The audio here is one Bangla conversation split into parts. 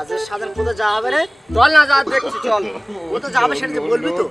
আজকে সাধারণ কোথাও যাওয়া হবে রে? চল না যা দেখছি চল। কোথাও যাবে সেটা বলবি তো?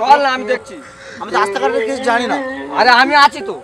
চল না আমি দেখছি। আমি তো রাস্তাঘাটের কিছু জানি না। আরে আমি আছি তো।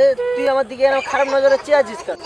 এ তুই আমার দিকে এরকম খারাপ নজরে চেয়ে আছিস কেন?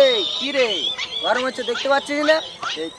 এই কি রে? গরম হচ্ছে দেখতে পাচ্ছিস না? এই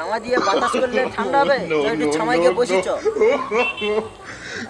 জামা দিয়ে বাতাস করলে ঠান্ডা হবে? একটু ছামাইকে বসিছ।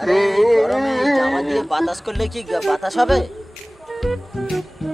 আরে গরমে জামা দিয়ে বাতাস করলে কি বাতাস হবে?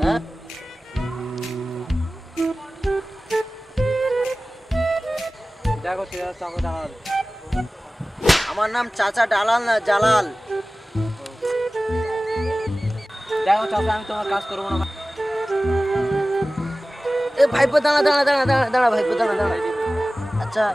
হ্যাঁ? দেখো তুই আমার নাম চাচা ডালাল না জালাল। দেখো চাচা আমি তোমার কাজ করব না। এ ভাইপো দাঁড়া দাঁড়া দাঁড়া দাঁড়া দাঁড়া ভাইপো দাঁড়া দাঁড়া। আচ্ছা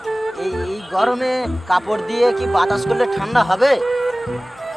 এই এই গরমে কাপড় দিয়ে কি বাতাস করলে ঠান্ডা হবে?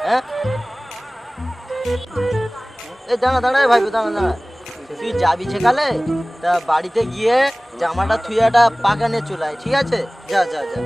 হ্যাঁ? দাঁড়া দাঁড়া এ ভাইপো, দাঁড়া দাঁড়া। তুই যাবি সেকালে তা বাড়িতে গিয়ে জামাটা থুইয়াটা পাকানে চুলায় ঠিক আছে? যা যা যা।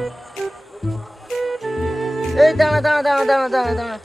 এই দাঁড়া দাঁড়া দাঁড়া দাঁড়া দাঁড়া দাঁড়া।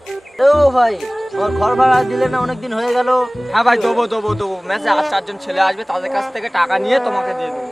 ও ভাই, আমার ঘর ভাড়া দিলে না অনেকদিন হয়ে গেল? হ্যাঁ ভাই, দেবো দেবো দেবো। মেসে আর চারজন ছেলে আসবে, তাদের কাছ থেকে টাকা নিয়ে তোমাকে দিয়ে দেবো।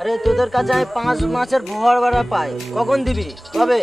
আরে তোদের কাছে আমি পাঁচ মাসের ভোয়ার ভাড়া পাই। কখন দিবি? কবে?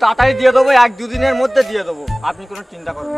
তাড়াতাড়ি দিয়ে দেবো এক দুদিনের মধ্যে দিয়ে দেবো। আপনি কোনো চিন্তা করবেন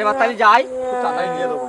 এবার তাহলে যাই তাড়াতাড়ি দিয়ে দেবো।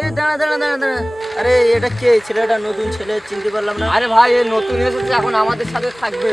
এই দাঁড়া দাঁড়া দাঁড়া দাঁড়া। আরে এটা কে? ছেলেটা নতুন ছেলে চিনতে পারলাম না। আরে ভাই এই নতুন এসেছে এখন আমাদের সাথে থাকবে।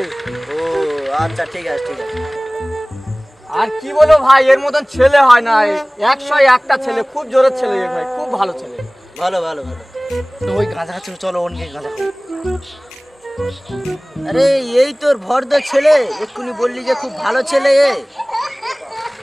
ও আচ্ছা ঠিক আছে ঠিক আছে। আর কি বলো ভাই এর মতন ছেলে হয় না। একশো একটা ছেলে খুব জোরের ছেলে ভাই খুব ভালো ছেলে। ভালো ভালো ভালো। ওই গাঁজা খাচ্ছে চলো অন্য গাঁজা আরে এই তোর ভরদ ছেলে এক্ষুনি বললি যে খুব ভালো ছেলে এ।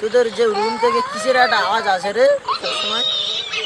তোদের যে রুম থেকে কিসের একটা আওয়াজ আসে রে? সবসময়।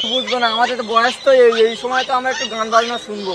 বুঝব না আমাদের তো বয়স তো এই এই সময় তো আমরা একটু গান বাজনা শুনব।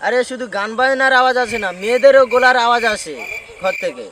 আরে শুধু গান বাজনার আওয়াজ আসে না মেয়েদেরও গোলার আওয়াজ আসে ঘর থেকে।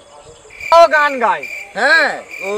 ও গান গায়। হ্যাঁ। ও।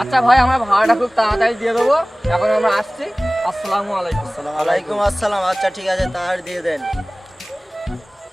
আচ্ছা ভাই আমরা ভাড়াটা খুব তাড়াতাড়ি দিয়ে দেবো। এখন আমরা আসছি। আসসালামু আলাইকুম। ওয়ালাইকুম আসসালাম। আচ্ছা ঠিক আছে তার দিয়ে দেন।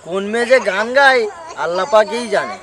কোন মেয়ে যে গান গায় আল্লাহ পাকেই জানে।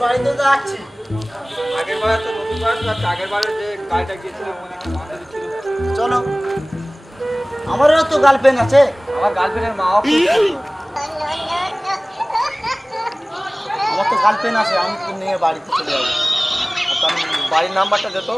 বাড়িতে তো আসছি আগের বার তো নতুন বার আগের বারে যে গাড়িটা গিয়েছিল চলো। আমারও তো গার্লফ্রেন্ড আছে। আমার গার্লফ্রেন্ডের খুব আমার তো গার্লফ্রেন্ড আছে আমি নিয়ে বাড়িতে চলে যাব? আমি বাড়ির নাম্বারটা দিত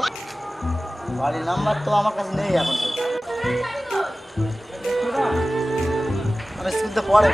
বাড়ির নাম্বার তো আমার কাছে নেই এখন। তো আমি স্কুলতে পড়ে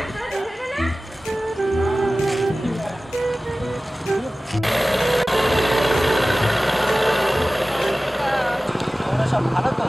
সব ভালো তো?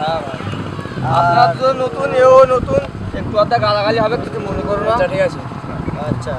হ্যাঁ ভাই। আপনার তো নতুন এও নতুন। একটু আধা গালাগালি হবে কিছু মনে করো না। ঠিক আছে। আচ্ছা।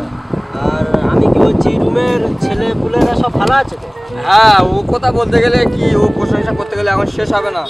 আর আমি কি বলছি রুমের ছেলে পুলেরা সব ভালো আছে তো? হ্যাঁ ও কথা বলতে গেলে কি, ও প্রশংসা করতে গেলে এখন শেষ হবে না।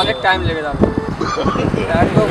অনেক টাইম লেগে যাবে। একদম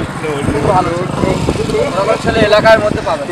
ছেলে এলাকার মধ্যে পাবে।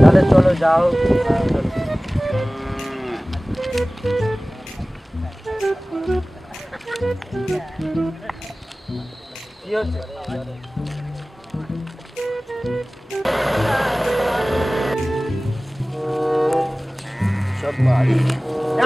তাহলে চলো, যাও। কি হচ্ছে?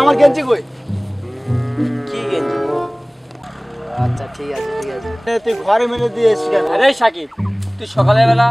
আমার গেঞ্জি কই? কি গেঞ্জি? আচ্ছা ঠিক আছে ঠিক আছে। তুই ঘরে মেরে দিয়ে এসছি কেন? আরে সাকিব তুই সকালবেলা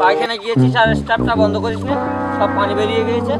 পায়খানা গিয়েছিস আর স্টাফটা বন্ধ করিস না? সব পানি বেরিয়ে গিয়েছে।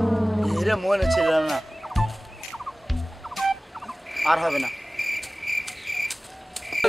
ধীরে মনে ছিল না। আর হবে না।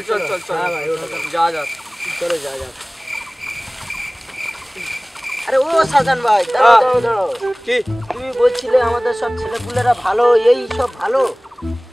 চল চল চল হ্যাঁ যা যা। চলে যা যা। আরে ও সাজান ভাই দাঁড়াও। দাঁড়াও কি? তুমি বলছিলে আমাদের সব ছেলেপুলেরা ভালো এই সব ভালো।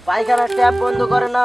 পায়খানা ট্যাপ বন্ধ করে না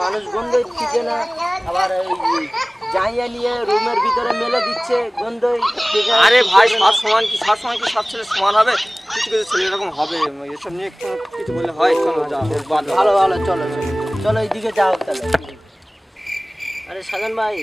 মানুষ গন্ধ দিচ্ছে না। আবার এই জাইয়া নিয়ে রুমের ভিতরে মেলে দিচ্ছে গন্ধ আরে ভাই সব সমান কি সব সময় কি সব ছেলে সমান হবে? কিছু কিছু ছেলে এরকম হবে এসব নিয়ে কিছু বললে হয় চলো যা বাদ দাও। ভালো ভালো চলো চলো। চলো এইদিকে যাও তাহলে। আরে সাজান ভাই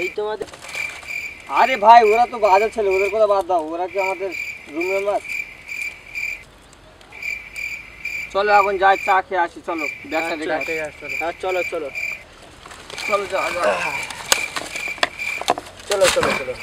এই তোমাদের আরে ভাই ওরা তো বাজার ছেলে ওদের কথা বাদ দাও ওরা কি আমাদের রুম মেম্বার চলো এখন যাই চা খেয়ে আসি চলো ব্যাগটা রেখে আসি। হ্যাঁ চলো চলো। চলো যা চলো। চলো চলো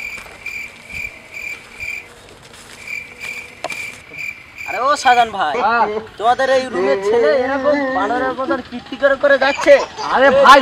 আরে ও সাজান ভাই হ্যাঁ। তোমাদের এই রুমের ছেলে এরকম বানরের মতন কীর্তি করে করে যাচ্ছে? আরে ভাই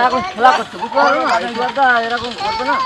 এখন খেলা করছে বুঝতে পারো না? এরকম করবে না?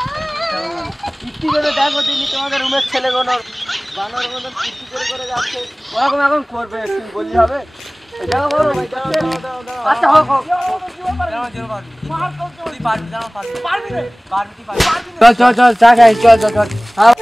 করে দেখো দেখি তোমাদের রুমের ছেলেগুলো বানরের মতন করে করে যাচ্ছে। ওরকম এখন করবে একদিন বললি হবে। আচ্ছা চল চল চল, চা খাই, চল চল চল। হ্যাঁ।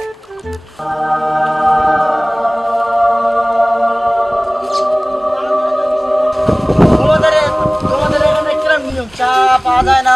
তোমাদের এখানে কিরম নিয়ম? চা পাওয়া যায় না।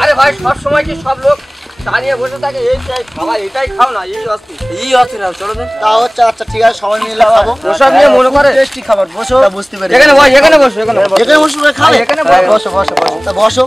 আরে ভাই সব সময় কি সব লোক দাঁড়িয়ে বসে থাকে এই চাই খাবার এটাই খাও না এই অস্তি এই অস্তি না চলো তা হচ্ছে আচ্ছা ঠিক আছে সবাই মিলে খাব। ওসব নিয়ে মনে করে? টেস্টি খাবার বসো। বুঝতে পেরে এখানে বস এখানে বসো এখানে বসো। এখানে বসো হ্যাঁ, এখানে হ্যাঁ, বসো। বসো বসো। বসো তা বসো।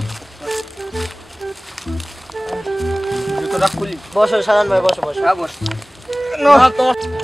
জুতোটা খুলি। বসো সাজান ভাই বসো বসো। হ্যাঁ বস।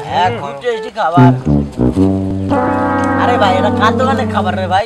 হ্যাঁ খুব টেস্টি খাবার। আরে ভাই এটা কার দোকানের খাবার রে ভাই?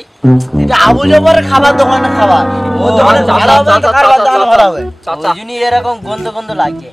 এটা আবু জবরের খাবার দোকানের খাবার। ও দোকানে আচ্ছা, ভালো হবে তো আচ্ছা, কার আচ্ছা, দোকানে আচ্ছা, ভালো হবে। আচ্ছা, আচ্ছা। ওই জন্যই এরকম গন্ধ গন্ধ লাগে।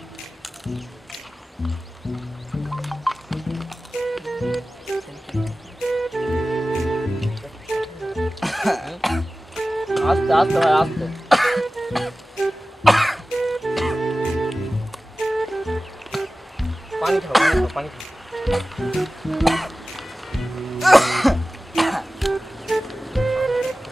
আস্তে আস্তে ভাই আস্তে। পানি খাও পানি খাও পানি খাও।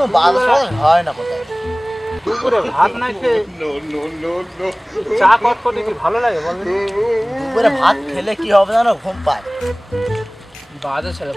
তো বাদ হয় না কোথায়। দুপুরে ভাত না খেয়ে চা কি ভালো লাগে দুপুরে ভাত খেলে কি হবে জানো? ঘুম পায়। বাজে ছেলে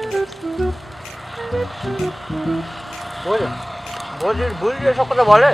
বুঝলি সব কথা বলে?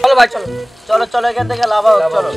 চলো ভাই চলো। চলো চলো এখান থেকে লাভা চলো।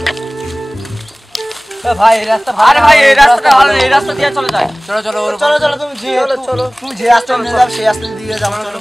ভাই এই রাস্তা আরে ভাই এই রাস্তাটা ভালো এই রাস্তা দিয়ে চলে যায় চলো চলো চলো চলো তুমি যে চলো চলো। তুমি যে আসতে নিয়ে যাও সেই আসতে দিয়ে যাও চলো।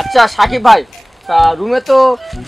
আচ্ছা সাকিব ভাই তা রুমে তো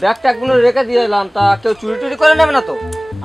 ব্যাগ ট্যাগগুলো রেখে দিয়ে এলাম তা কেউ চুরি টুরি করে নেবে না তো?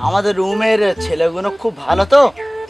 আমাদের রুমের ছেলেগুলো খুব ভালো তো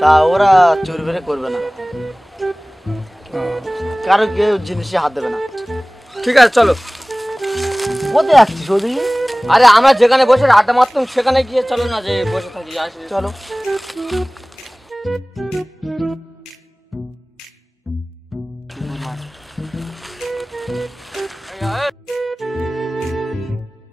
তা ওরা চোর বেরে করবে না। কারও কেউ জিনিসে হাত দেবে না। ঠিক আছে চলো। কোথায় আসছিস ওদিকে? আরে আমরা যেখানে বসে আড্ডা মারতাম সেখানে গিয়ে চলো না যে বসে থাকি আসি চলো।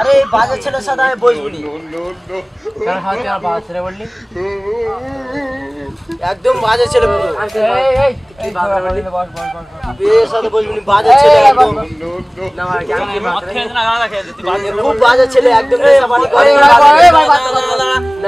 আরে বাজার ছেলের সাথে আমি বসবি একদম বাজে ছেলে পুরো বিয়ের সাথে বসবি বাজে ছেলে একদম খুব বাজে ছেলে একদম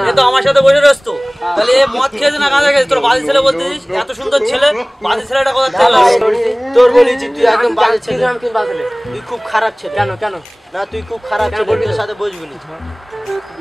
এ তো আমার সাথে বসে তাহলে মদ খেয়েছে না গাঁজা খেয়েছে তোর বাজে ছেলে বলতেছিস এত সুন্দর ছেলে বাজে ছেলেটা কোথা থেকে তোর বলেছি তুই একদম বাজে ছেলে তুই খুব খারাপ ছেলে কেন কেন না তুই খুব খারাপ ছেলে তোর সাথে বসবি না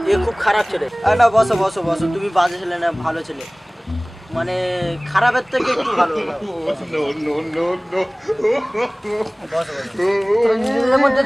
এ খুব খারাপ ছেলে না বসো বসো বসো তুমি বাজে ছেলে না ভালো ছেলে মানে খারাপের থেকে একটু ভালো নিজেদের মধ্যে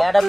একটা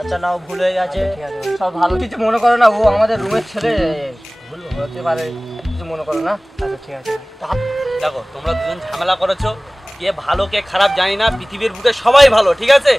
আচ্ছা নাও ভুল হয়ে গেছে সব ভালো কিছু মনে করো না ও আমাদের রুমের ছেলে ভুল হতে পারে কিছু মনে করো না আচ্ছা ঠিক আছে দেখো তোমরা দুজন ঝামেলা করেছ কে ভালো, কে খারাপ জানি না, পৃথিবীর বুকে সবাই ভালো, ঠিক আছে?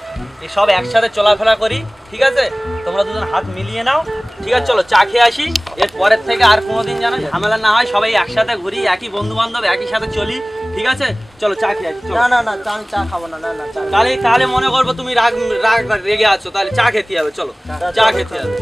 সব একসাথে চলাফেরা করি, ঠিক আছে? তোমরা দুজন হাত মিলিয়ে নাও, ঠিক আছে? চলো, চা খেয়ে আসি। এর পরের থেকে আর কোনোদিন যেন ঝামেলা না হয়, সবাই একসাথে ঘুরি, একই বন্ধু বান্ধব একই সাথে চলি। ঠিক আছে? চলো চা খেয়ে আসি না না না চা আমি চা খাব না না না চা তাহলে তাহলে মনে করব তুমি রাগ রাগ রেগে আছো তাহলে চা খেতে হবে চলো। চা খেতে হবে।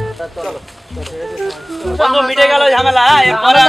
চলো মিটে গেল ঝামেলা হ্যাঁ? এরপরে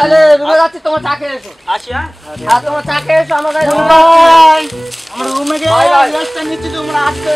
রুমে যাচ্ছি তোমার চা খেয়ে এসো। আসি হ্যাঁ? আর তোমার চা খেয়ে এসো আমাদের আমরা রুমে গিয়ে নিচ্ছি তোমরা আসবে।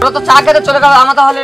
ওরা তো চা খেতে চলে গেল আমরা তাহলে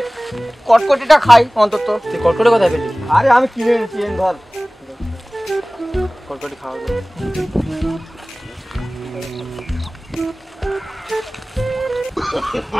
কটকটিটা খাই অন্তত। তুই কটকটে কোথায় পেলি? আরে আমি কিনে এনেছি এন ধর। কটকটি খাওয়া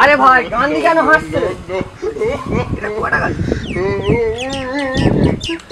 আরে ভাই গান্ধী কেন হাসছে?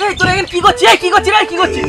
এই তোরা এখানে কি করছিস? কি করছিস রে? কি করছিস?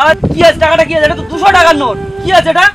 আর কি আছে? টাকাটা কি আছে? এটা তো দুশো টাকার নোট। কি আছে এটা?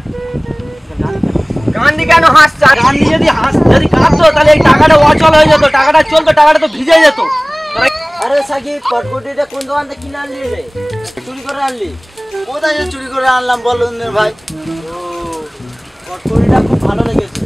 গান্ধী কেন হাসছে? আরে গান্ধী যদি হাস যদি কাঁদতো তাহলে এই টাকাটা অচল হয়ে যেত। টাকাটা চলতো টাকাটা তো ভিজে যেত। আরে সাকিব কটকটিটা কোন দোকান থেকে কিনে আনলি রে? চুরি করে আনলি? কোথায় যে চুরি করে আনলাম ভাই? ও কটকটিটা খুব ভালো লেগেছে।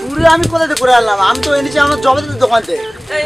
চুরি আমি কোথা থেকে করে আনলাম? আমি তো এনেছি আমার জবেদের দোকান থেকে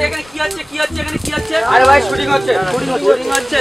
এখানে কি আছে কি এখানে কি আছে? আরে ভাই শুটিং হচ্ছে। শুটিং হচ্ছে। শুটিং হচ্ছে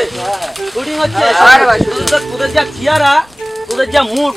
শুটিং হচ্ছে। আরে ভাই, তোদের যা তোদের যা মুড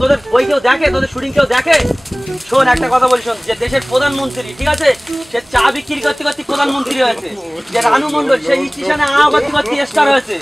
তোদের বই কেউ দেখে, তোদের শুটিং কেউ দেখে। শোন, একটা কথা বলি, শোন, যে দেশের প্রধানমন্ত্রী, ঠিক আছে? সে চা বিক্রি করতে করতে প্রধানমন্ত্রী হয়েছে। যে রানু মন্ডল সে স্টেশনে আবাতি বাতি স্টার হয়েছে।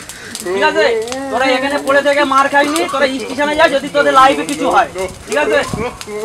ঠিক আছে? তোরা এখানে পড়ে থেকে মার খাইনি, তোরা স্টেশনে যা, যদি তোদের লাইফে কিছু হয়। ঠিক আছে?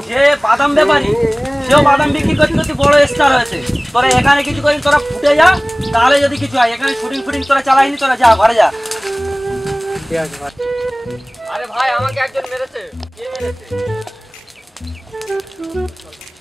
যে বাদাম ব্যাপারী, সেও বাদাম বিক্রি করতে করতে বড় স্টার হয়েছে। তোরা এখানে কিছু করিস, তোরা ফুটে যা, তাহলে যদি কিছু হয়। এখানে শুটিং ফুটিং তোরা চালাইনি, তোরা যা, ঘরে যা। ঠিক আছে আরে ভাই আমাকে একজন মেরেছে। কে মেরেছে?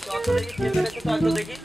চল তো দেখি কে মেরেছে চল তো দেখি।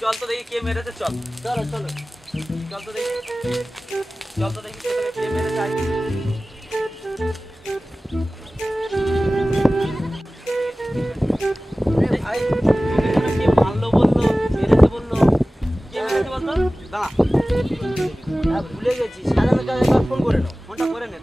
চল তো দেখি কে মেরেছে চল। চলো চলো। চল তো দেখি। চল তো দেখি কে মেরেছে? দাঁড়া, হ্যাঁ ভুলে গেছি। সাজানো কাজ একবার ফোন করে নাও। ফোনটা করে নে,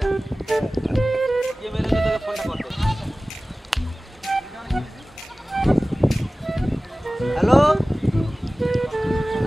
হ্যালো?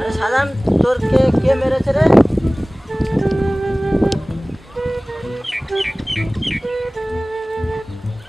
আরে সাজান তোর কে কে মেরেছে রে?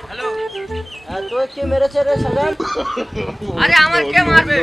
হ্যালো? হ্যাঁ তোর কে মেরেছে আরে আমার কে মারবে?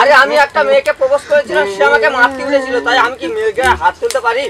আরে আমি একটা মেয়েকে প্রপোজ করেছিলাম সে আমাকে মারতে বলেছিল তাই আমি কি মেয়েকে হাত তুলতে পারি?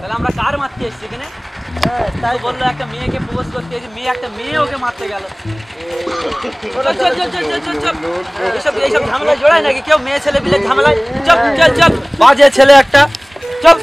তাহলে আমরা কার মারতে এসেছি এখানে? হ্যাঁ তাই বলল একটা মেয়েকে প্রপোজ করতে মেয়ে একটা মেয়ে ওকে মারতে গেল। চল চল চল চল চল চল। চল এইসব এইসব ঝামেলা জোড়ায় নাকি? কেউ মেয়ে ছেলে বিলে ঝামেলায়? চল চল চল। বাজে ছেলে একটা। চল।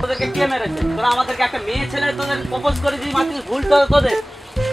তোদেরকে কে মেরেছে? তোরা আমাদেরকে একটা মেয়ে ছেলে তোদের প্রপোজ করে দিই মাত্র ভুল তো তোদের।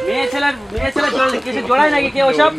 মেয়ে ছেলের মেয়ে ছেলে কিছু জোড়ায় নাকি কেউ ওসব?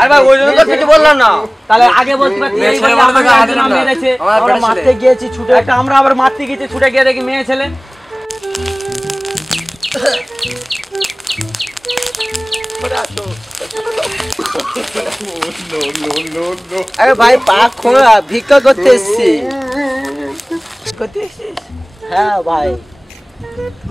আরে ভাই ওই জন্য তো কিছু বললাম না। তাহলে আগে বলতে পারতি এই বলে বলতে আমাকে গেলে একজন হাতে না। মেরেছে। আমরা মারতে গিয়েছি ছুটে একটা আমরা আবার মারতে গেছি ছুটে গিয়ে দেখি মেয়ে ছেলে। আরে ভাই পা খোলা ভিক্ষা করতে এসছি হ্যাঁ ভাই।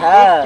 হ্যাঁ।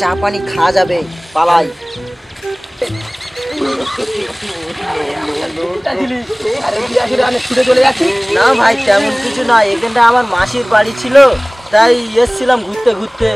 চা পানি খাওয়া যাবে পালাই। ছুটে চলে যাচ্ছি না ভাই তেমন কিছু না। এখানটা আমার মাসির বাড়ি ছিল তাই এসছিলাম ঘুরতে ঘুরতে।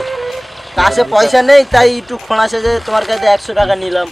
কাছে পয়সা নেই তাই একটু খোঁড়া সেজে তোমার কাছে একশো টাকা নিলাম।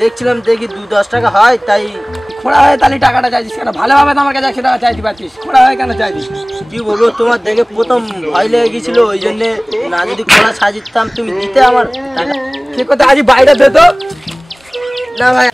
দেখছিলাম দেখি দু দশ টাকা হয় তাই খোঁড়া হয়ে তাহলে টাকাটা চাইছিস কেন? ভালোভাবে তো আমার কাছে একশো টাকা চাইতে পারছিস। খোঁড়া হয়ে কেন চাইছিস? কি বলব তোমার দেখে প্রথম ভয় লেগে গেছিল ওই জন্যে না যদি খোলা সাজিতাম তুমি দিতে আমার টাকা। ঠিক কথা আজ বাইরে যেত না ভাই।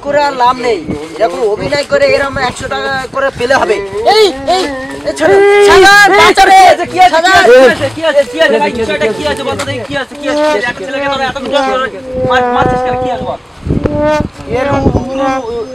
করে আর লাভ নেই। এরকম অভিনয় করে এরকম একশো টাকা করে পেলে হবে। এই এই। কি আছে কি আছে এর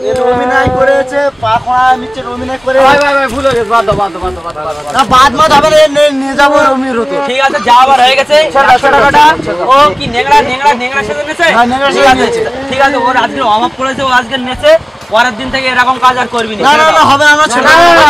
এর অভিনয় করেছে পা খোঁড়া নিচের অভিনয় করে ভাই ভাই ভাই ভুল হয়ে গেছে বাদ দাও বাদ দাও বাদ দাও না বাদ মত হবে নিয়ে যাব রমির হতে ঠিক আছে যাওয়ার হয়ে গেছে টাকাটা ও কি নেংড়া নেংড়া নেংড়া সাথে নেছে হ্যাঁ, নেংড়া সাথে নেছে। ঠিক আছে ওর আজকে অভাব পড়েছে ও আজকে নেছে। পরের দিন থেকে এরকম কাজ আর করবি না না না না হবে না আমরা ছেড়ে না, না। না,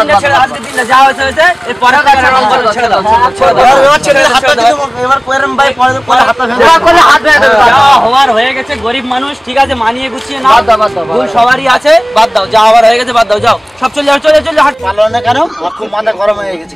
না, দাও, আজকের দিনটা যা হয়েছে হয়েছে এরপরে থেকে এরকম করো, ছেড়ে দাও ছেড়ে দাও, ছেড়ে দাও এবার ছেড়ে দে, হাতটা দিতে এবার কইরাম ভাই পরে পরে হাতটা করলে হাত ভেঙে যা দাও। হওয়ার হয়ে গেছে গরিব মানুষ ঠিক আছে মানিয়ে গুছিয়ে নাও বাদ দাও, বাদ দাও, ভুল সবারই আছে বাদ দাও যা হওয়ার হয়ে গেছে বাদ দাও যাও সব চলে যাও চলে চলে যাও, হাট না কেন আমার খুব মাথা গরম হয়ে গেছে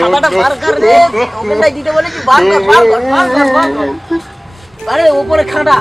ছাতাটা বার কর রে। ওখানটায় দিতে বলেছি বার কর বার কর বার কর বার কর। আরে উপরে খাটা।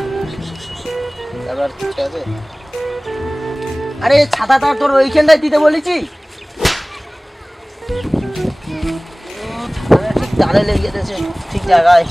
এবার ঠিক আছে। আরে ছাতাটা তোর ওইখানটায় দিতে বলেছি। ঠিক ডালে লেগে গেছে ঠিক জায়গায়।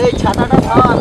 এই ছাতাটা ধর।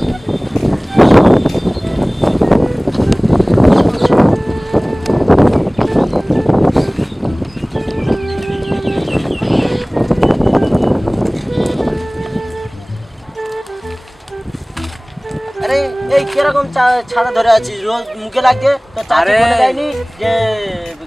কীরকম ধরে আছিস রোজ মুখে লাগছে তো চাচি বলে দেয়নি যে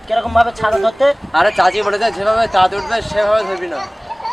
কীরকম ভাবে ধরতে? আরে চাচি বলে দেয় যেভাবে চাঁদ উঠবে সেভাবে ধরবি না।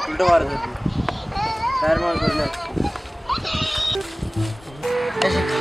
উল্টো মারে ধরবি। স্যার মার না।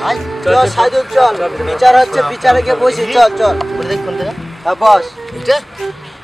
খাই। চল সাইদু চল বিচার হচ্ছে বিচারে গিয়ে বসি। চল চল। বলে দেখ কোন থেকে হ্যাঁ বস। এটা?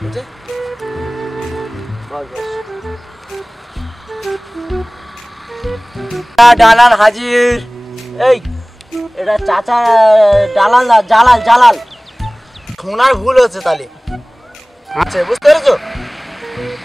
এটা? বস বস। ডালাল হাজির। এই এটা চাচা ডালাল না জালাল জালাল। শোনার ভুল হচ্ছে তাহলে। আচ্ছা বুঝতে পেরেছ?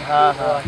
হ্যাঁ হ্যাঁ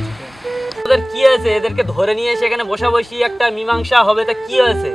ওদের কি হয়েছে? এদেরকে ধরে নিয়ে এসে এখানে বসা বসি একটা মীমাংসা হবে তা কি হয়েছে?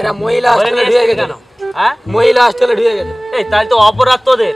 এরা মহিলা হোস্টেলে ঢুকে গেছে কেন? হ্যাঁ? মহিলা হোস্টেলে ঢুকে গেছে। এই তাহলে তো অপরাধ তোদের।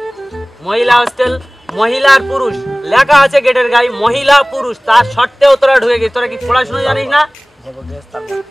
মহিলা হোস্টেল মহিলা আর পুরুষ। লেখা আছে গেটের গায়ে মহিলা পুরুষ। তার সত্ত্বেও তোরা ঢুকে গেছিস। তোরা কি পড়াশোনা জানিস না?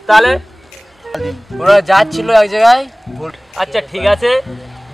তাহলে? ওরা যাচ্ছিল এক জায়গায়। আচ্ছা ঠিক আছে।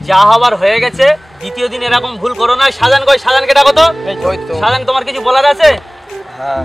যা হবার হয়ে গেছে। দ্বিতীয় দিন এরকম ভুল করো না। সাজান কই? সাজানকে ডাকো তো। সাজান তোমার কিছু বলার আছে? হ্যাঁ।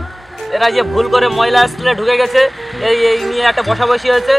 এরা যে ভুল করে মহিলা হোস্টেলে ঢুকে গেছে এই এই নিয়ে একটা বসাবসি হয়েছে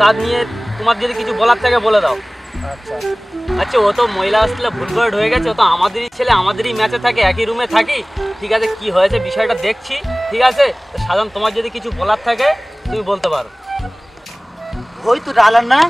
তার নিয়ে তোমার যদি কিছু বলার থাকে বলে দাও। আচ্ছা। আচ্ছা ও তো মহিলা আসলে ভুল করে ঢুকে গেছে ও তো আমাদেরই ছেলে আমাদেরই ম্যাচে থাকে একই রুমে থাকি। ঠিক আছে কি হয়েছে বিষয়টা দেখছি ঠিক আছে? সাধারণ তোমার যদি কিছু বলার থাকে তুমি বলতে পারো। ওই তো ডালার না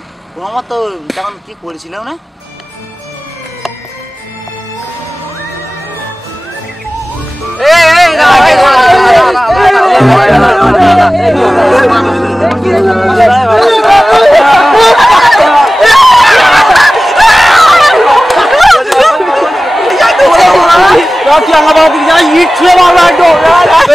আমার তো তেমন কি করেছিল না?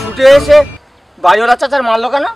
ছুটে এসে বাড়িওয়ালা চাচার মারলো কেন?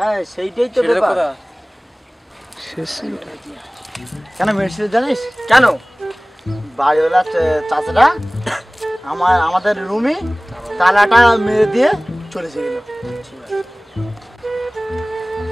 হ্যাঁ সেইটাই তো ব্যাপার। কেন মেরেছিল জানিস? কেন? বাড়িওয়ালা আমার আমাদের রুমে তালাটা মেরে দিয়ে চলে গেল।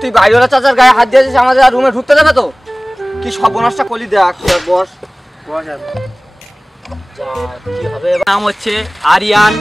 তুই বাড়িওয়ালা চাচার গায়ে হাত দিয়েছিস আমাদের আর রুমে ঢুকতে দেবে তো? কি সর্বনাশটা করলি দেখ বস। বস আর। কি। হবে? নাম হচ্ছে আরিয়ান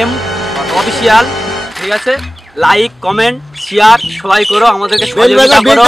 এম অফিসিয়াল ঠিক আছে? লাইক কমেন্ট শেয়ার সবাই করো আমাদেরকে সহযোগিতা করো।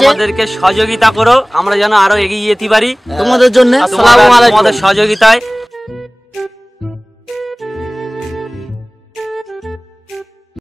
আমাদেরকে সহযোগিতা করো আমরা যেন আরও এগিয়ে যেতে পারি। তোমাদের জন্য। আমাদের তোমাদের সহযোগিতায়।